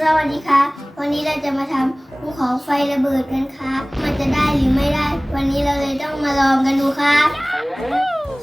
สวัสดีครับ วันนี้เราจะมาทำภูเขาไฟระเบิดกันครับ มันจะได้หรือไม่ได้ วันนี้เราเลยต้องมาลองกันดูครับ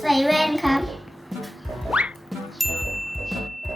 ใส่แว่นครับ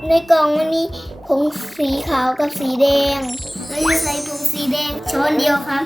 ในกล่องมันมีผงสีขาวกับสีแดง เราจะใส่ผงสีแดงช้อนเดียวครับ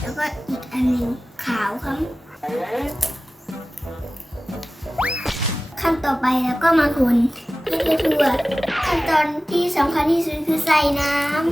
แล้วก็อีกอันหนึ่งขาวครับ ขั้นต่อไปแล้วก็มาคน ให้ทั่วขั้นตอนที่สำคัญที่สุดคือใส่น้ำ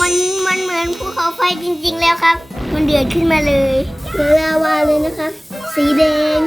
มันมันเหมือนภูเขาไฟจริงๆแล้วครับ มันเดือดขึ้นมาเลยเหมือนลาวาเลยนะครับ สีแดง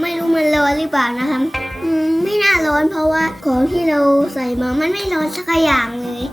ไม่รู้มันร้อนหรือเปล่านะครับ อืม ไม่น่าร้อนเพราะว่าของที่เราใส่มา มันไม่ร้อนสักอย่างเลย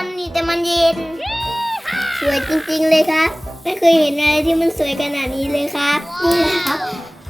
อนนี่แต่มันเย็น สวยจริงๆเลยครับ ไม่เคยเห็นอะไรที่มันสวยขนาดนี้เลยครับ นี่แหละครับ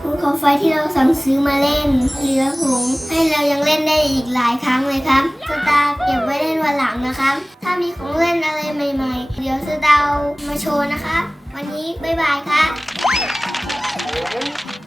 ภูเขาไฟที่เราสั่งซื้อมาเล่นเหลือผงให้เรายังเล่นได้อีกหลายครั้งเลยครับสตาร์เก็บไว้เล่นวันหลังนะครับ ถ้ามีของเล่นอะไรใหม่ๆ เดี๋ยวสตาร์เอามาโชว์นะครับวันนี้บ๊ายบายครับ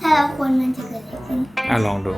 ถ้าเราควรมันจะเกิดอะไรขึ้น อะลองดู